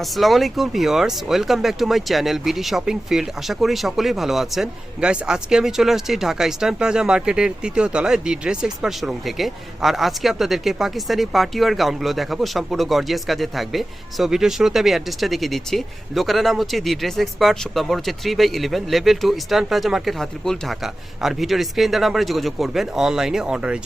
আসসালামু আলাইকুম viewers, welcome back to my channel BD shopping field আশা করি সকলেই ভালো আছেন। গাইস, আজকে আমি চলে আসছি ঢাকা ইস্টার্ন প্লাজা মার্কেটের তৃতীয় তলায় দি ড্রেস এক্সপার্ট শোরুম থেকে। আর আজকে আপনাদেরকে পাকিস্তানি পার্টি ওয়ার গাউনগুলো দেখাবো, সম্পূর্ণ গর্জিয়াস কাজে থাকবে। সো ভিডিওর শুরুতে আমি অ্যাড্রেসটা দেখিয়ে দিচ্ছি। দোকানের নাম হচ্ছে the dress expert, shop number হচ্ছে three by eleven level two Eastern Plaza market, Hatirpul, Dhaka. আর ভিডিওর স্ক্রিন দেওয়ার নাম্বারে যোগাযোগ করবেন অনলাইনে অর্ডারের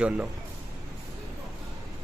জন্য।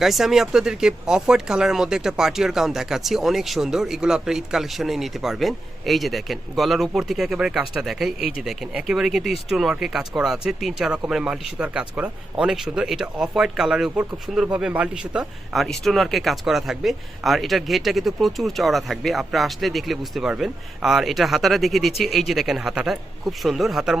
গাইস আমি আপনাদেরকে অফ হোয়াইট কালারের মধ্যে একটা পার্টিয়ার গাউন দেখাচ্ছি, অনেক সুন্দর। এগুলো আপনার ঈদ কালেকশনে নিতে পারবেন। এই যে দেখেন, গলার উপর থেকে একেবারে কাজটা দেখাই। এই যে দেখেন, একেবারে কিন্তু স্টোন ওয়ার্কের কাজ করা আছে, তিন চার রকমের মাল্টি সুতার কাজ করা, অনেক সুন্দর। এটা অফ হোয়াইট কালারের উপর খুব সুন্দরভাবে মাল্টি সুতা আর স্টোন ওয়ার্কের কাজ করা থাকবে। আর এটার ঘেরটা কিন্তু প্রচুর চওড়া থাকবে, আপনারা আসলে দেখলে বুঝতে পারবেন। আর এটা হাতাটা দেখিয়ে দিচ্ছি, এই যে দেখেন হাতাটা, খুব সুন্দর। হাতার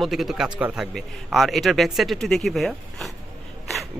মধ্যে কিন্তু কাজ করা থাকবে। আর এটার ব্যাক সাইড একটু দেখি ভাইয়া।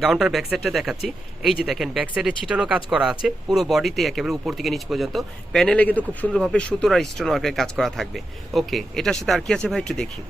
গাউনটার ব্যাক সাইডটা দেখাচ্ছি। এই যে দেখেন ব্যাক সাইডে ছিটানো কাজ করা আছে, পুরো বডিতে একেবারে উপর থেকে নিচ পর্যন্ত। প্যানেলে কিন্তু খুব সুন্দরভাবে সুতোর আর স্টোন ওয়ার্কের কাজ করা থাকবে। ওকে এটার সাথে আর কি আছে ভাই একটু দেখি।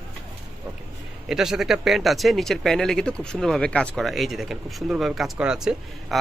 ওকে এটার সাথে একটা প্যান্ট আছে, নিচের প্যানেলে কিন্তু খুব সুন্দরভাবে কাজ করা। এই যে দেখেন, খুব সুন্দরভাবে কাজ করা আছে।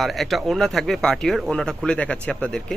আর একটা ওড়না থাকবে পার্টিওয়ার ওড়নাটা খুলে দেখাচ্ছি আপনাদেরকে।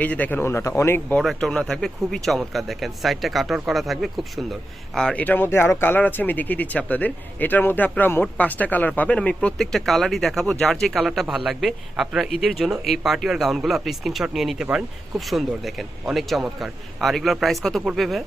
এই যে দেখেন ওনাটা অনেক বড় একটা ওড়না থাকবে, খুবই চমৎকার দেখেন। সাইডটা কাটর করা থাকবে, খুব সুন্দর। আর এটার মধ্যে আরও কালার আছে, আমি দেখিয়ে দিচ্ছি আপনাদের। এটার মধ্যে আপনারা মোট পাঁচটা কালার পাবেন। আমি প্রত্যেকটা কালারই দেখাবো, যার যে কালারটা ভালো লাগবে। আপনারা ঈদের জন্য এই পার্টি আর গাউনগুলো আপনি স্ক্রিনশট নিয়ে নিতে পারেন। খুব সুন্দর দেখেন, অনেক চমৎকার। আর এগুলোর প্রাইস কত পড়বে ভাই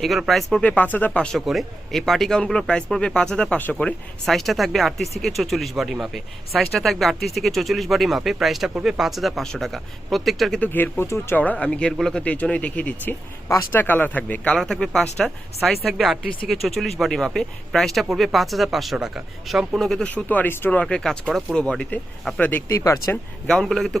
এগুলোর প্রাইস পড়বে পাঁচ হাজার পাঁচশো করে। এই পার্টি গাউনগুলোর প্রাইস পড়বে পাঁচ হাজার পাঁচশো করে। সাইজটা থাকবে আটত্রিশ থেকে চৌচল্লিশ বডি মাপে সাইজটা থাকবে আটত্রিশ থেকে চৌচল্লিশ বডি মাপে প্রাইসটা পড়বে পাঁচ হাজার পাঁচশো টাকা। প্রত্যেকটার কিন্তু ঘের প্রচুর চওড়া, আমি ঘেরগুলো কিন্তু এই জন্যই দেখিয়ে দিচ্ছি। পাঁচটা কালার থাকবে। কালার থাকবে পাঁচটা সাইজ থাকবে আটত্রিশ থেকে চৌচল্লিশ বডি মাপে প্রাইসটা পড়বে পাঁচ হাজার পাঁচশো টাকা। সম্পূর্ণ কিন্তু সুতো আর স্টোন ওয়ার্কের কাজ করা পুরো বডিতে আপনারা দেখতেই পারছেন গাউনগুলো কিন্তু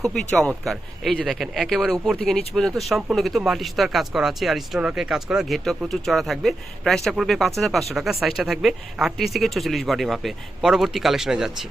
খুবই চমৎকার। এই যে দেখেন, একেবারে উপর থেকে নিচ পর্যন্ত সম্পূর্ণ কিন্তু মাল্টি সুতার কাজ করা আছে আর স্টোন ওয়ার্কের কাজ করা, ঘেরটাও প্রচুর চড়া থাকবে। প্রাইসটা পড়বে পাঁচ হাজার পাঁচশো টাকা সাইজটা থাকবে আটত্রিশ থেকে চল্লিশ বডি মাপে পরবর্তী কালেকশনে যাচ্ছি।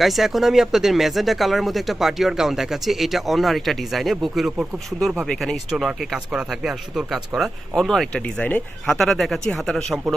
গাইস এখন আমি আপনাদের ম্যাজেন্ডা কালারের মধ্যে একটা পার্টি ওয়ার গাউন দেখাচ্ছি। এটা অন্য আরেকটা ডিজাইনে। বুকের উপর খুব সুন্দরভাবে এখানে স্টোন ওয়ার্কে কাজ করা থাকবে আর সুতোর কাজ করা অন্য আরেকটা ডিজাইনে। হাতাটা দেখাচ্ছি, হাতাটা সম্পূর্ণ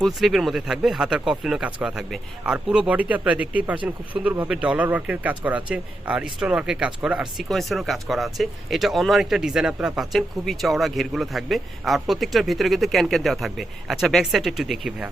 ফুল স্লিভের মধ্যে থাকবে হাতার কফলিনও কাজ করা থাকবে। আর পুরো বডিতে আপনারা দেখতেই পাচ্ছেন খুব সুন্দরভাবে ডলার ওয়ার্কের কাজ করা আছে, আর স্টোন ওয়ার্কের কাজ করা, আর সিকোয়েন্সেরও কাজ করা আছে। এটা অন্য আরেকটা ডিজাইন আপনারা পাচ্ছেন, খুবই চওড়া ঘেরগুলো থাকবে, আর প্রত্যেকটার ভেতরে কিন্তু ক্যান ক্যান দেওয়া থাকবে। আচ্ছা ব্যাক সাইড একটু দেখি ভাইয়া।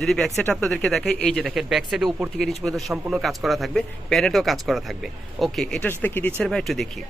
যদি ব্যাক সাইড আপনাদেরকে দেখাই, এই যে দেখেন ব্যাক সাইডে উপর থেকে নিচ পর্যন্ত সম্পূর্ণ কাজ করা থাকবে প্যানেটও কাজ করা থাকবে। ওকে এটার সাথে কি দিচ্ছেন ভাই একটু দেখি।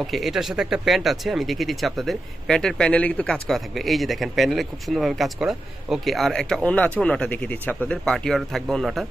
ওকে এটার সাথে একটা প্যান্ট আছে, আমি দেখিয়ে দিচ্ছি আপনাদের। প্যান্টের প্যানেলে কিন্তু কাজ করা থাকবে। এই যে দেখেন, প্যানেলে খুব সুন্দরভাবে কাজ করা। ওকে আর একটা অন্য আছে অন্যটা দেখিয়ে দিচ্ছি আপনাদের। পার্টি ওয়ার থাকবে অন্যটা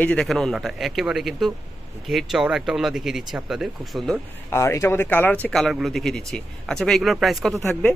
এই যে দেখেন অন্যটা একেবারে কিন্তু ঘের চওড়া একটা ওনা দেখিয়ে দিচ্ছি আপনাদের খুব সুন্দর। আর এটার মধ্যে কালার আছে কালারগুলো দেখিয়ে দিচ্ছি। আচ্ছা ভাই এগুলোর প্রাইস কত থাকবে?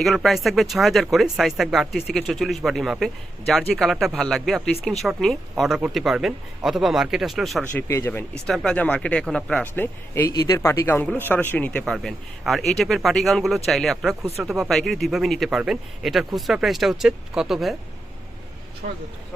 এগুলোর প্রাইস থাকবে ছয় হাজার করে সাইজ থাকবে আটত্রিশ থেকে চল্লিশ বডি মাপে যার যে কালারটা ভালো লাগবে আপনি স্ক্রিনশট নিয়ে অর্ডার করতে পারবেন অথবা মার্কেট আসলেও সরাসরি পেয়ে যাবেন। ইস্টার্ন প্লাজা মার্কেটে এখন আপনারা আসলে এই ঈদের পার্টি গাউনগুলো সরাসরি নিতে পারবেন। আর এই টাইপের পার্টি গাউনগুলো চাইলে আপনারা খুচরা বা পাইকারি দুইভাবে নিতে পারবেন। এটার খুচরা প্রাইসটা হচ্ছে কত ভাই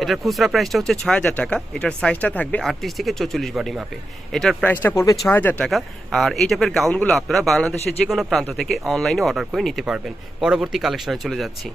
এটার খুচরা প্রাইসটা হচ্ছে ছয় হাজার টাকা। এটার সাইজটা থাকবে আটত্রিশ থেকে চৌচল্লিশ বডি মাপে এটার প্রাইসটা পড়বে ছয় হাজার টাকা। আর এই টাইপের গাউনগুলো আপনারা বাংলাদেশের যে কোনো প্রান্ত থেকে অনলাইনে অর্ডার করে নিতে পারবেন। পরবর্তী কালেকশনে চলে যাচ্ছি।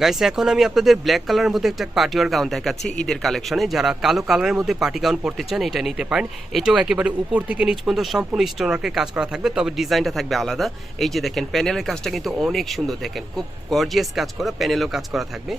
গাইস এখন আমি আপনাদের ব্ল্যাক কালারের মধ্যে একটা পার্টিওয়ার গাউন দেখাচ্ছি, ঈদের কালেকশনে যারা কালো কালারের মধ্যে পার্টি গাউন পড়তে চান, এটা নিতে পারেন। এটাও একেবারে উপর থেকে নিচ পর্যন্ত সম্পূর্ণ স্টোন ওয়ার্কের কাজ করা থাকবে, তবে ডিজাইনটা থাকবে আলাদা। এই যে দেখেন প্যানেলের কাজটা কিন্তু অনেক সুন্দর দেখেন, খুব গর্জিয়াস কাজ করা প্যানেলও কাজ করা থাকবে।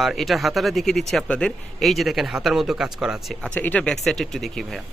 আর এটার হাতাটা দেখিয়ে দিচ্ছি আপনাদের, এই যে দেখেন, হাতার মতো কাজ করা আছে। আচ্ছা এটার ব্যাক সাইড একটু দেখি ভাইয়া।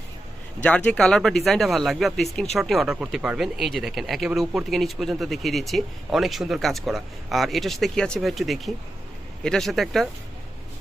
যার যে কালার বা ডিজাইনটা ভালো লাগবে, আপনি স্ক্রিনশট নিয়ে অর্ডার করতে পারবেন। এই যে দেখেন, একেবারে উপর থেকে নিচ পর্যন্ত দেখিয়ে দিচ্ছি। অনেক সুন্দর কাজ করা। আর এটার সাথে কি আছে ভাই একটু দেখি। এটার সাথে একটা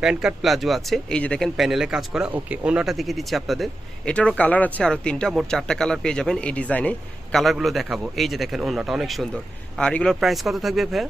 প্যান্ট কার্ড প্লাজো আছে। এই যে দেখেন প্যানেলে কাজ করা। ওকে অন্যটা দেখিয়ে দিচ্ছি আপনাদের। এটারও কালার আছে আরও তিনটা। মোট চারটা কালার পেয়ে যাবেন এই ডিজাইনে কালারগুলো দেখাবো। এই যে দেখেন অন্যটা অনেক সুন্দর। আর এগুলোর প্রাইস কত থাকবে ভাইয়া?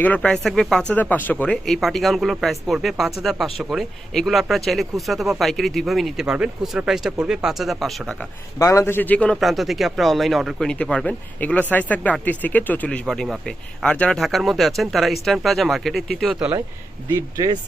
এগুলোর প্রাইস থাকবে পাঁচ হাজার পাঁচশো করে। এই পার্টি গাউনগুলোর প্রাইস পড়বে পাঁচ হাজার পাঁচশো করে। এগুলো আপনারা চাইলে খুচরা বা পাইকারি দুইভাবে নিতে পারবেন। খুচরা প্রাইসটা পড়বে পাঁচ হাজার পাঁচশো টাকা। বাংলাদেশের যে কোনো প্রান্ত থেকে আপনারা অনলাইনে অর্ডার করে নিতে পারবেন। এগুলো সাইজ থাকবে আটত্রিশ থেকে চৌচল্লিশ বডি মাপে আর যারা ঢাকার মধ্যে আছেন তারা ইস্টার্ন প্লাজা মার্কেটে তৃতীয় তলায় দি ড্রেস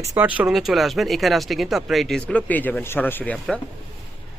এক্সপার্ট শোরুমে চলে আসবেন। এখানে আসলে কিন্তু আপনারা এই ড্রেসগুলো পেয়ে যাবেন সরাসরি আপনারা।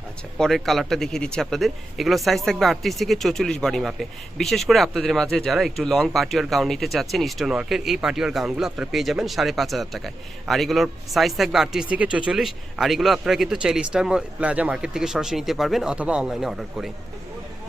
আচ্ছা পরের কালারটা দেখিয়ে দিচ্ছি আপনাদের। এগুলো সাইজ থাকবে আটত্রিশ থেকে চৌচল্লিশ বডি মাপে বিশেষ করে আপনাদের মাঝে যারা একটু লং পার্টিওয়ার গাউন নিতে চাচ্ছেন ইস্টার্ন ওয়ার্কের এই পার্টিওয়ার গাউনগুলো আপনারা পেয়ে যাবেন সাড়ে পাঁচ হাজার টাকায়। আর এগুলোর সাইজ থাকবে আটত্রিশ থেকে চৌচল্লিশ। আর এগুলো আপনারা কিন্তু চাইলে ইস্টার্ন প্লাজা মার্কেট থেকে সরাসরি নিতে পারবেন অথবা অনলাইনে অর্ডার করে।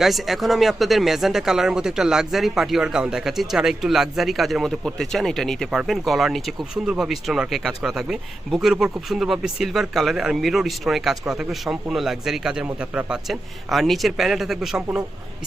গাইস এখন আমি আপনাদের ম্যাজেন্টা কালারের মধ্যে একটা লাক্সারি পার্টিওয়ার গাউন দেখাচ্ছি। যারা একটু লাক্সারি কাজের মধ্যে পড়তে চান, এটা নিতে পারবেন। গলার নিচে খুব সুন্দরভাবে স্টোন ওয়ার্কের কাজ করা থাকবে। বুকের উপর খুব সুন্দরভাবে সিলভার কালারের আর মিরর স্টোনের কাজ করা থাকবে। সম্পূর্ণ লাক্সারি কাজের মধ্যে আপনারা পাচ্ছেন। আর নিচের প্যানেলটা থাকবে সম্পূর্ণ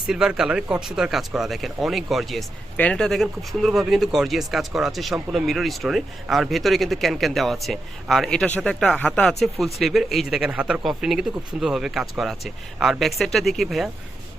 সিলভার কালারের কটসুতার কাজ করা দেখেন। অনেক গর্জিয়াস প্যানেলটা দেখেন খুব সুন্দরভাবে কিন্তু গর্জিয়াস কাজ করা আছে, সম্পূর্ণ মিরর স্টোনের আর ভেতরে কিন্তু ক্যান ক্যান দেওয়া আছে। আর এটার সাথে একটা হাতা আছে ফুল স্লিভের এই যে দেখেন, হাতার কফলিনে কিন্তু খুব সুন্দরভাবে কাজ করা আছে। আর ব্যাক সাইডটা দেখি ভাইয়া।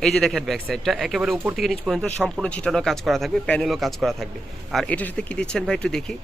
এই যে দেখেন ব্যাক সাইডটা একেবারে উপর থেকে নিচ পর্যন্ত সম্পূর্ণ ছিটানো কাজ করা থাকবে প্যানেলও কাজ করা থাকবে। আর এটার সাথে কি দিচ্ছেন ভাই একটু দেখি।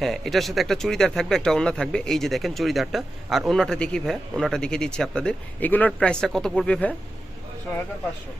হ্যাঁ এটার সাথে একটা চুড়িদার থাকবে, একটা ওনা থাকবে। এই যে দেখেন চুড়িদারটা। আর ওনাটা দেখি ভাই ওনাটা দেখে দিচ্ছি আপনাদের। এগুলোর প্রাইসটা কত পড়বে ভাই?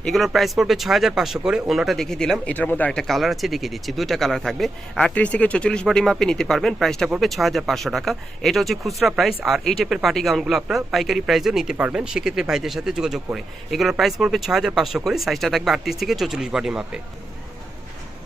এগুলোর প্রাইস পড়বে ছয় হাজার পাঁচশো করে। অন্যটা দেখিয়ে দিলাম। এটার মধ্যে আরেকটা কালার আছে, দেখিয়ে দিচ্ছি। দুইটা কালার থাকবে। আটত্রিশ থেকে চল্লিশ বডি মাপে নিতে পারবেন। প্রাইসটা পড়বে ছয় হাজার পাঁচশো টাকা। এটা হচ্ছে খুচরা প্রাইস আর এই টাইপের পার্টি গাউনগুলো আপনারা পাইকারি প্রাইসেও নিতে পারবেন। সেক্ষেত্রে ভাইদের সাথে যোগাযোগ করে। এগুলোর প্রাইস পড়বে ছয় হাজার পাঁচশো করে। সাইজটা থাকবে আটত্রিশ থেকে চল্লিশ বডি মাপে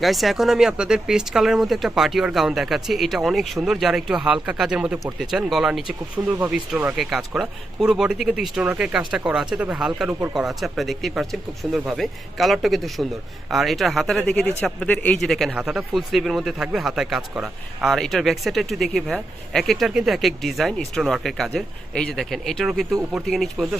গাইস এখন আমি আপনাদের পেস্ট কালারের মধ্যে একটা পার্টি ওয়ার গাউন দেখাচ্ছি। এটা অনেক সুন্দর। যারা একটু হালকা কাজের মধ্যে পড়তে চান, গলার নিচে খুব সুন্দরভাবে স্টোন ওয়ার্কের কাজ করা। পুরো বডিতে কিন্তু স্টোন ওয়ার্কের কাজটা করা আছে, তবে হালকার উপর করা আছে। আপনারা দেখতেই পাচ্ছেন খুব সুন্দরভাবে। কালারটা কিন্তু সুন্দর। আর এটার হাতাটা দেখে দিচ্ছি আপনাদের। এই যে দেখেন হাতাটা ফুল স্লিভের মধ্যে থাকবে, হাতায় কাজ করা। আর এটার ব্যাক সাইডটা একটু দেখি ভাইয়া। এক একটার কিন্তু এক এক ডিজাইন স্টোন ওয়ার্কের কাজের। এই যে দেখেন, এটারও কিন্তু উপর থেকে নিচ পর্যন্ত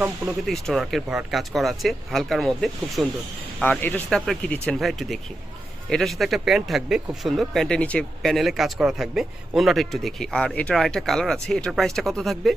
সম্পূর্ণ কিন্তু স্টোন ওয়ার্কের ভরাট কাজ করা আছে, হালকার মধ্যে, খুব সুন্দর। আর এটার সাথে আপনারা কি দিচ্ছেন ভাই একটু দেখি। এটার সাথে একটা প্যান্ট থাকবে খুব সুন্দর। প্যান্টের নিচে প্যানেলে কাজ করা থাকবে। অন্যটা একটু দেখি। আর এটার আরেকটা কালার আছে। এটার প্রাইসটা কত থাকবে?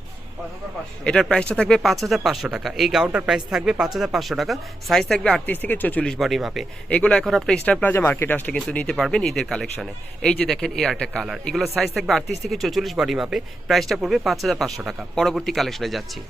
এটার প্রাইসটা থাকবে পাঁচ হাজার পাঁচশো টাকা। এই গাউনটার প্রাইস থাকবে পাঁচ হাজার পাঁচশো টাকা। সাইজ থাকবে আটত্রিশ থেকে চৌচল্লিশ বডি মাপে এগুলো এখন আপনি স্টার প্লাজা মার্কেটে আসলে কিন্তু নিতে পারবেন ঈদের কালেকশনে এই যে দেখেন এই একটা কালার এগুলো সাইজ থাকবে আটত্রিশ থেকে চৌচল্লিশ বডি মাপে প্রাইসটা পড়বে পাঁচ হাজার পাঁচশো টাকা। পরবর্তী কালেকশনে যাচ্ছি।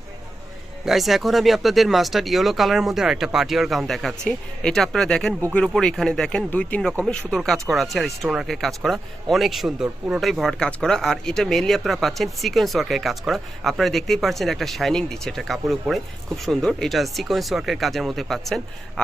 গাইস এখন আমি আপনাদের মাস্টার্ড ইয়েলো কালারের মধ্যে আরেকটা পার্টিয়ার গাউন দেখাচ্ছি। এটা আপনারা দেখেন, বুকের উপর এখানে দেখেন, দুই তিন রকমের সুতোর কাজ করা আছে আর স্টোন ওয়ার্কের কাজ করা অনেক সুন্দর, পুরোটাই ভরাট কাজ করা। আর এটা মেনলি আপনারা পাচ্ছেন সিকোয়েন্স ওয়ার্কের কাজ করা। আপনারা দেখতেই পাচ্ছেন একটা শাইনিং দিচ্ছে এটা কাপড়ের উপরে, খুব সুন্দর। এটা সিকোয়েন্স ওয়ার্কের কাজের মধ্যে পাচ্ছেন।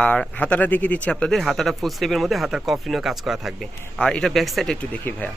আর হাতাটা দেখিয়ে দিচ্ছি আপনাদের, হাতাটা ফুল স্লিভের মধ্যে, হাতার কফিনও কাজ করা থাকবে। আর এটা ব্যাক সাইড একটু দেখি ভাইয়া।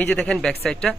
এই যে দেখেন ব্যাক সাইডটা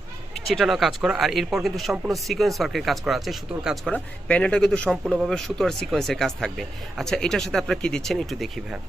চিটানো কাজ করা, আর এরপর কিন্তু সম্পূর্ণ সিকোয়েন্স ওয়ার্কের কাজ করা আছে, সুতোর কাজ করা। প্যানেলটা কিন্তু সম্পূর্ণভাবে সুতো আর সিকোয়েন্সের কাজ থাকবে। আচ্ছা এটার সাথে আপনারা কী দিচ্ছেন একটু দেখি হ্যাঁ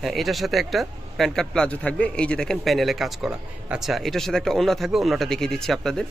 হ্যাঁ এটার সাথে একটা প্যান্ট কার্ড প্লাজো থাকবে, এই যে দেখেন প্যানেলে কাজ করা। আচ্ছা এটার সাথে একটা অন্য থাকবে অন্যটা দেখিয়ে দিচ্ছি আপনাদের।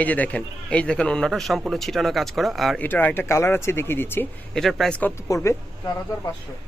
এই যে দেখেন এই যে দেখেন ওন্নাটা সম্পূর্ণ ছিটানো কাজ করা। আর এটার আরেকটা কালার আছে দেখিয়ে দিচ্ছি। এটার প্রাইস কত পড়বে?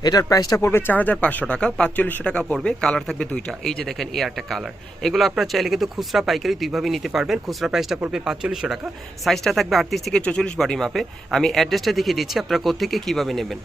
এটার প্রাইসটা পড়বে চার হাজার পাঁচশো টাকা পাঁচচল্লিশশো টাকা পড়বে কালার থাকবে দুইটা। এই যে দেখেন এই একটা কালার। এগুলো আপনারা চাইলে কিন্তু খুচরা পাইকারি দুইভাবে নিতে পারবেন। খুচরা প্রাইসটা পড়বে পাঁচচল্লিশশো টাকা। সাইজটা থাকবে আটত্রিশ থেকে চৌচল্লিশ বডি মাপে আমি অ্যাড্রেসটা দেখিয়ে দিচ্ছি আপনারা কোথেকে কীভাবে নেবেন।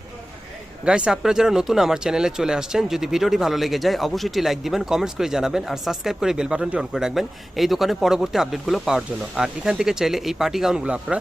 গাইস আপনারা যারা নতুন আমার চ্যানেলে চলে আসছেন, যদি ভিডিওটি ভালো লেগে যায়, অবশ্যই লাইক দিবেন কমেন্টস করে জানাবেন, আর সাবস্ক্রাইব করে বেল বাটনটি অন করে রাখবেন। এই দোকানে পরবর্তী আপডেটগুলো পাওয়ার জন্য। আর এখান থেকে চাইলে এই পার্টি গাউনগুলো আপনারা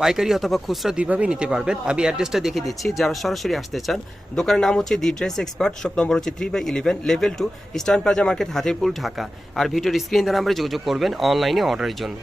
পাইকারি অথবা খুচরা দুইভাবেই নিতে পারবেন। আমি অ্যাড্রেসটা দেখে দিচ্ছি। যারা সরাসরি আসতে চান, দোকানের নাম হচ্ছে the dress expert shop number হচ্ছে three by eleven level two Eastern Plaza market Hatirpul Dhaka আর ভিডিওর স্ক্রিন নাম্বারে যোগাযোগ করবেন অনলাইনে অর্ডারের জন্য।